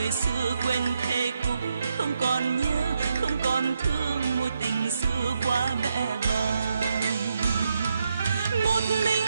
người xưa quên thê cũng không còn nhớ, không còn thương mối tình xưa quá bẽ bàng. Một mình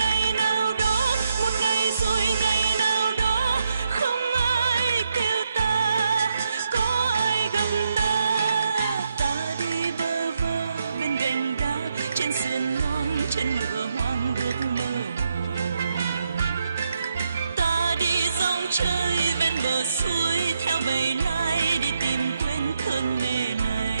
chơi bên bờ suối, theo bầy nai đi tìm quên thương nghề này.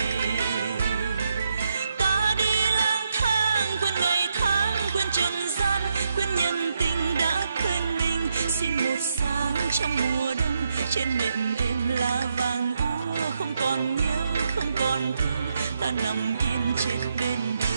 Ta đi lang thang, quên ngày tháng, quên trần gian, quên nhân tình đã quên mình. Xin một sáng trong mùa đông, trên nệm đêm lá vàng úa không còn nhớ, không còn thương. Ta nằm im trên bên bờ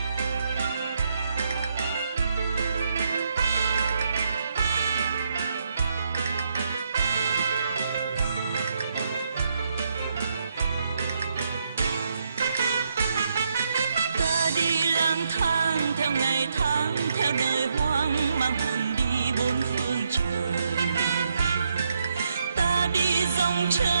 time.